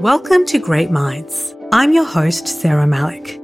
Welcome to Great Minds. I'm your host, Sarah Malik.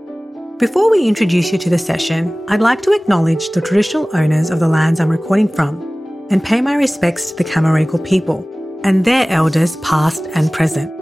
Before we introduce you to the session, I'd like to acknowledge the traditional owners of the lands I'm recording from and pay my respects to the Camaragal people and their elders past and present.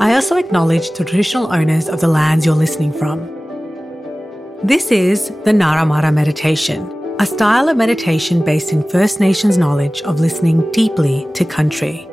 I also acknowledge the traditional owners of the lands you're listening from. This is the Ngarayamūrah Meditation, a style of meditation based in First Nations knowledge of listening deeply to country.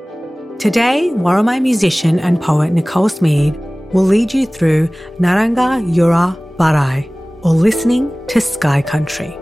Today, Worimi musician and poet Nicole Smede will lead you through Ngaranga Yurra Barray, or listening to Sky Country.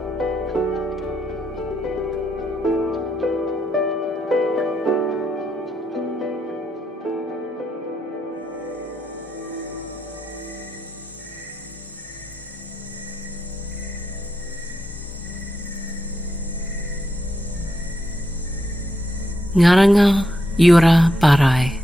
Ngaranga Yurra Barray,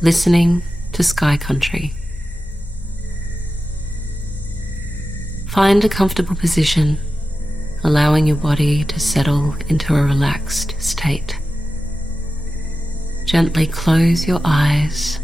listening to Sky Country. Find a comfortable position, allowing your body to settle into a relaxed state. Gently close your eyes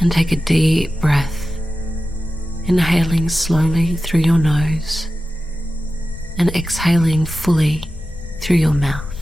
and take a deep breath, inhaling slowly through your nose and exhaling fully through your mouth.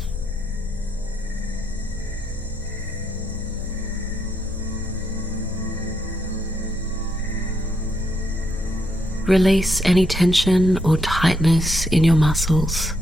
Release any tension or tightness in your muscles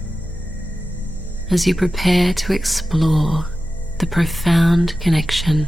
as you prepare to explore the profound connection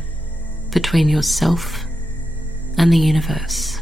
between yourself and the universe.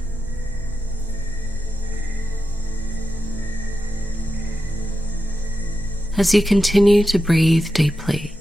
As you continue to breathe deeply,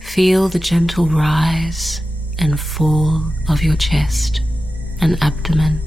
feel the gentle rise and fall of your chest and abdomen.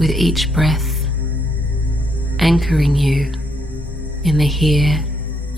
With each breath, anchoring you in the here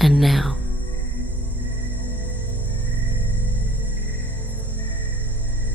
and now.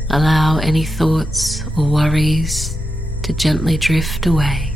Allow any thoughts or worries to gently drift away.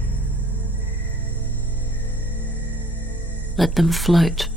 Let them float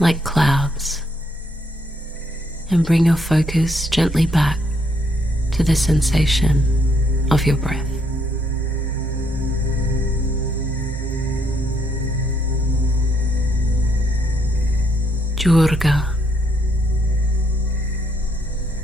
like clouds and bring your focus gently back to the sensation of your breath. Jurga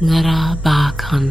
Ngara Bakan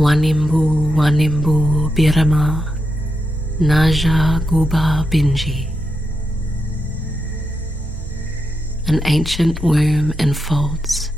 Wanimbu Wanimbu Birama. Naja Guba Binji. An ancient womb enfolds.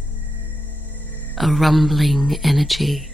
A rumbling energy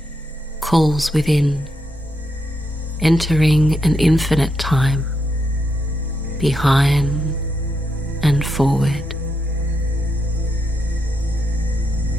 calls within Entering an infinite time Behind and forward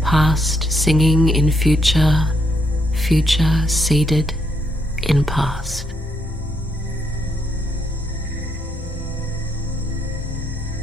past singing in future, future seeded in past.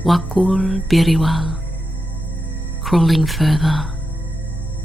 Wakul Biriwal, crawling further,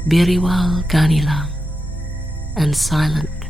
Biriwal Ganila, and silent,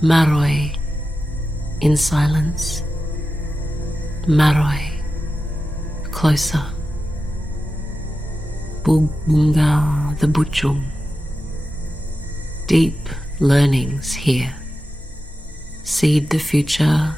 Maroi, in silence, Maroi, closer. Bunga the Butchung. Deep learnings here. Seed the future,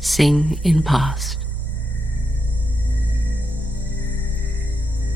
sing in past.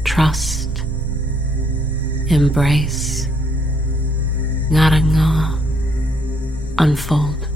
Trust, embrace, ngaranga, unfold.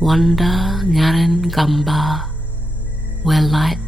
Wanda Nyaren Gamba, where light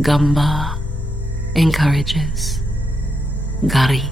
Gamba encourages. Gari.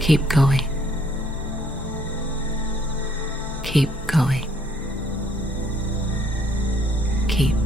Keep going. keep going. Keep.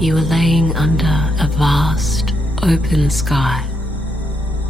You are laying under a vast open sky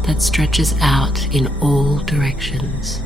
that stretches out in all directions.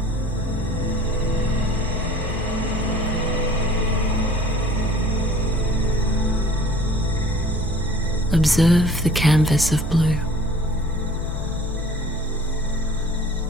Observe the canvas of blue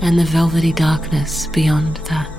and the velvety darkness beyond that,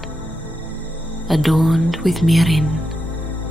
adorned with mirriiyn,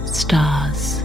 stars.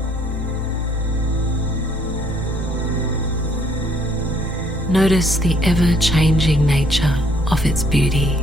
Notice the ever changing nature of its beauty.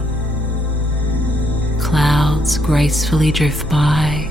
Clouds gracefully drift by,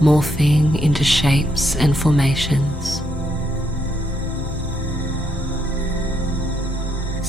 morphing into shapes and formations.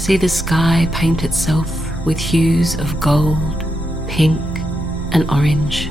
See the sky paint itself with hues of gold, pink, and orange.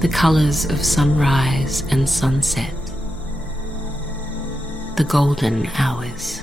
The colours of sunrise and sunset the golden hours.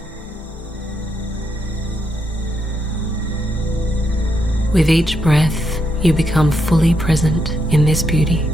With each breath, you become fully present in this beauty,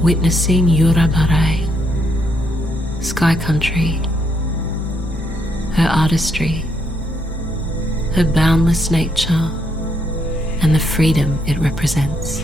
witnessing Yurra Barray, sky country, her artistry, her boundless nature, and the freedom it represents.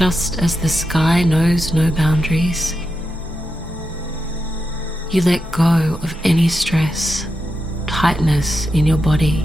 just as the sky knows no boundaries. You let go of any stress, tightness in your body.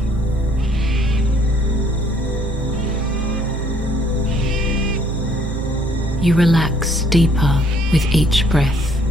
You relax deeper with each breath.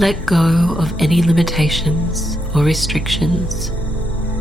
Let go of any limitations or restrictions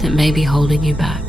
that may be holding you back.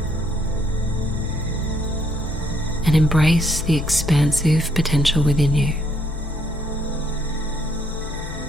And embrace the expansive potential within you.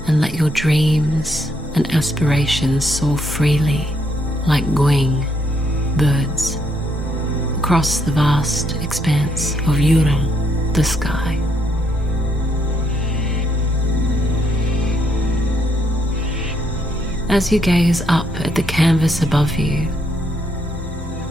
And let your dreams and aspirations soar freely like going birds across the vast expanse of Yurra, the sky. As you gaze up at the canvas above you,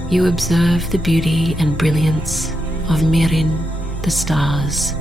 you observe the beauty and brilliance of Mirriiyn, the stars,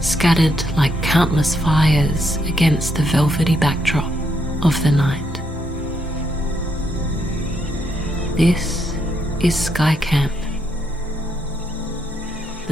scattered like countless fires against the velvety backdrop of the night. This is Sky Camp,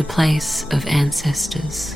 the place of ancestors,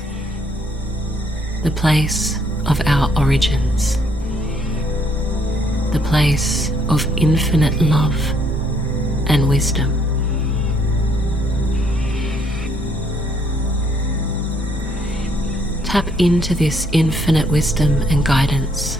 the place of our origins, the place of infinite love and wisdom. Tap into this infinite wisdom and guidance.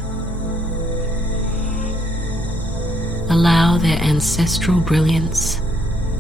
Allow their ancestral brilliance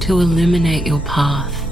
to illuminate your path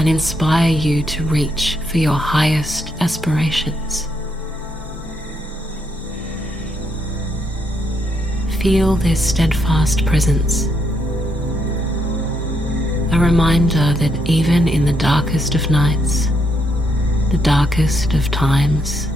and inspire you to reach for your highest aspirations. Feel their steadfast presence a reminder that even in the darkest of nights, the darkest of times,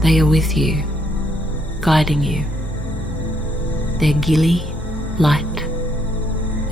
they are with you, guiding you. Their gili, light,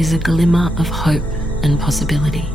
is a glimmer of hope and possibility.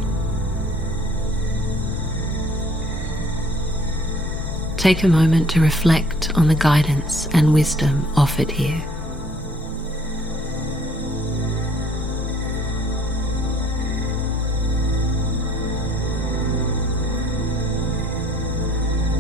Take a moment to reflect on the guidance and wisdom offered here.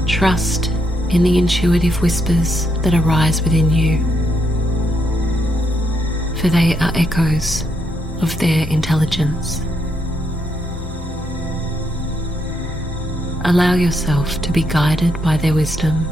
Trust in the intuitive whispers that arise within you, for they are echoes of their intelligence. Allow yourself to be guided by their wisdom,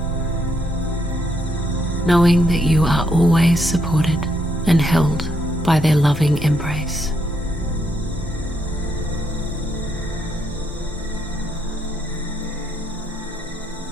knowing that you are always supported and held by their loving embrace.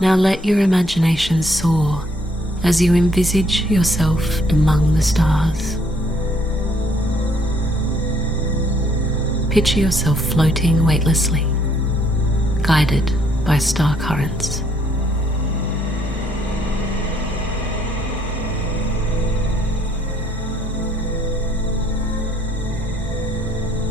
Now let your imagination soar as you envisage yourself among the stars. picture yourself floating weightlessly, guided by star currents.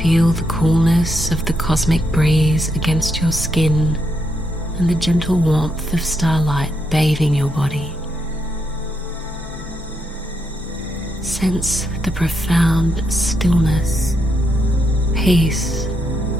Feel the coolness of the cosmic breeze against your skin and the gentle warmth of starlight bathing your body. Sense the profound stillness, peace,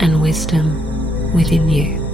and wisdom within you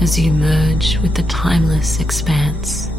as you merge with the timeless expanse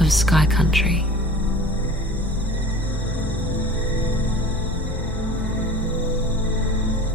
of sky country.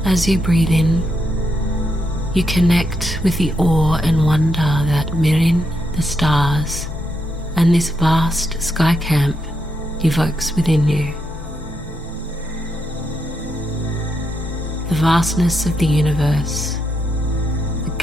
As you breathe in, you connect with the awe and wonder that Mirriiyn, the stars, and this vast sky camp evokes within you. The vastness of the universe,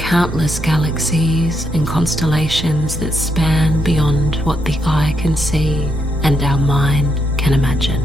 countless galaxies and constellations that span beyond what the eye can see and our mind can imagine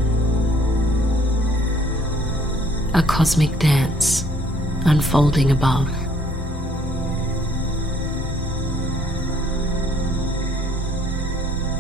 a cosmic dance unfolding above.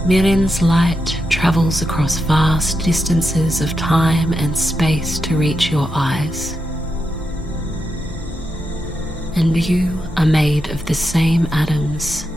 Mirriiyn's light travels across vast distances of time and space to reach your eyes. And you are made of the same atoms,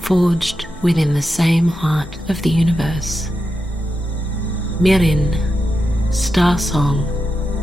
forged within the same heart of the universe. Mirriiyn, star song,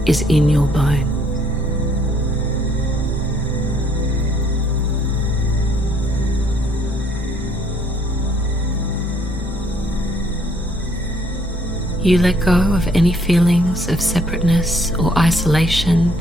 is in your bone. You let go of any feelings of separateness or isolation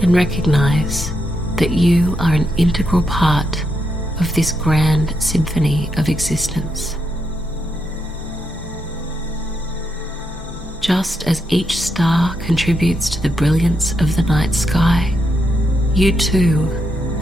and recognize that you are an integral part of this grand symphony of existence. Just as each star contributes to the brilliance of the night sky, you too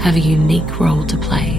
have a unique role to play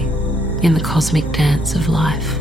in the cosmic dance of life.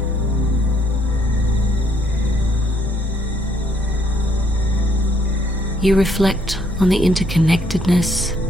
You reflect on the interconnectedness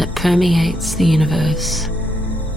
that permeates the universe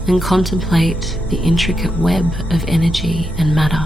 and contemplate the intricate web of energy and matter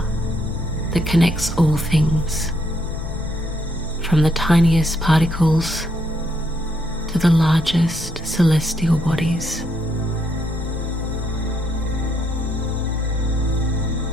that connects all things from the tiniest particles to the largest celestial bodies.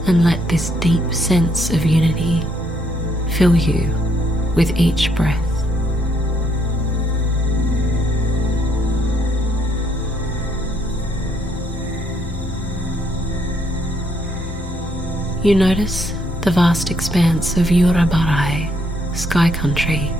And let this deep sense of unity fill you with each breath. You notice the vast expanse of Yurra Barray sky country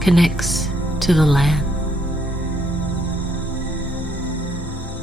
connects to the land.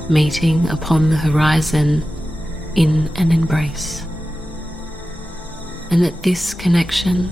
Meeting upon the horizon in an embrace. And that this connection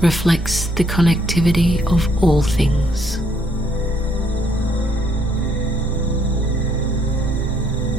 reflects the connectivity of all things.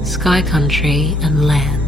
Sky country and land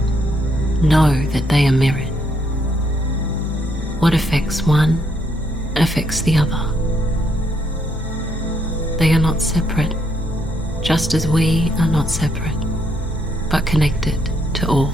know that they are mirrored. What affects one affects the other. They are not separate, just as we are not separate, but connected to all.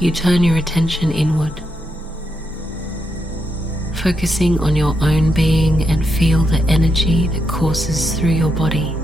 You turn your attention inward, focusing on your own being and feel the energy that courses through your body,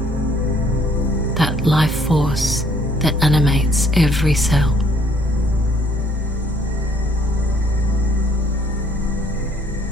that life force that animates every cell.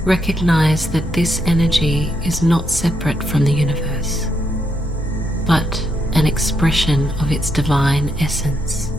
Recognize that this energy is not separate from the universe, but an expression of its divine essence.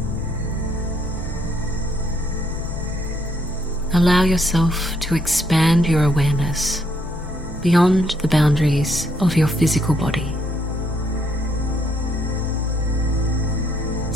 Allow yourself to expand your awareness beyond the boundaries of your physical body.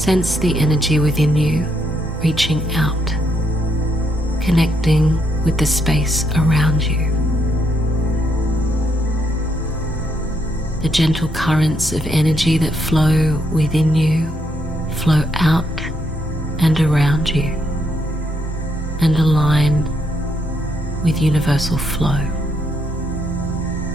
Sense the energy within you reaching out, connecting with the space around you. The gentle currents of energy that flow within you flow out and around you and align with universal flow.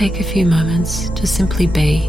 Take a few moments to simply be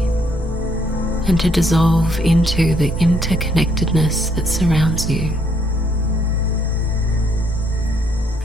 and to dissolve into the interconnectedness that surrounds you.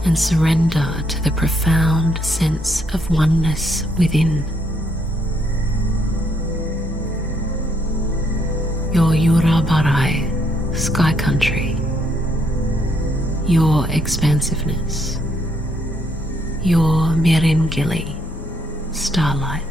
And surrender to the profound sense of oneness within. Your Yurra Barray, sky country, your expansiveness, your Miringili, starlight.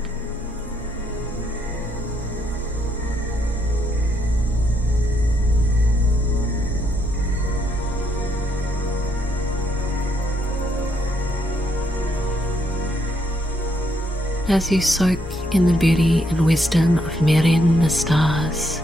As you soak in the beauty and wisdom of Mirriiyn the stars,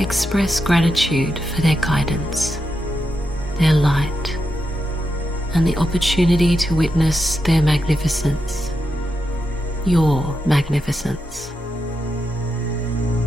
express gratitude for their guidance, their light, and the opportunity to witness their magnificence your magnificence.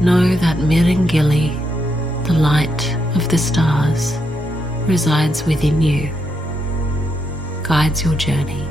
Know that Miringili, the light of the stars, resides within you, guides your journey,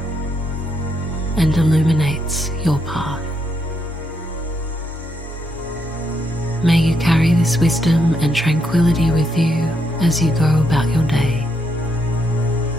and illuminates your path. May you carry this wisdom and tranquility with you as you go about your day,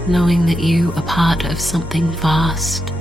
knowing that you are part of something vast,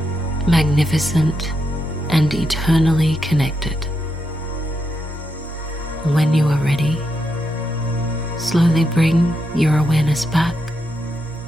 magnificent, and eternally connected. When you are ready, slowly bring your awareness back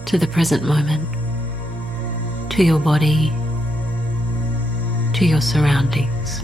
to the present moment, to your body, to your surroundings,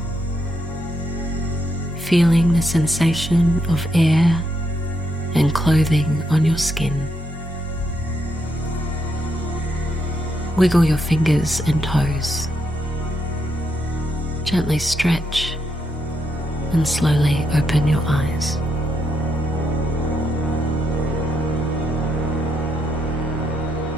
feeling the sensation of air and clothing on your skin. Wiggle your fingers and toes gently stretch and slowly open your eyes.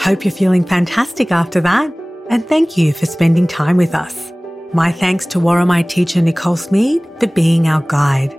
Hope you're feeling fantastic after that, and thank you for spending time with us. My thanks to Worimi teacher Nicole Smede for being our guide.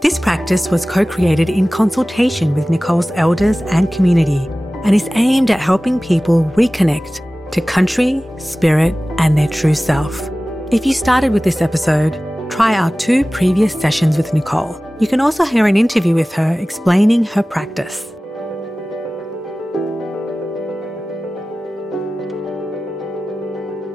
This practice was co created in consultation with Nicole's elders and community and is aimed at helping people reconnect to country, spirit, and their true self. If you started with this episode, try our two previous sessions with Nicole. You can also hear an interview with her explaining her practice.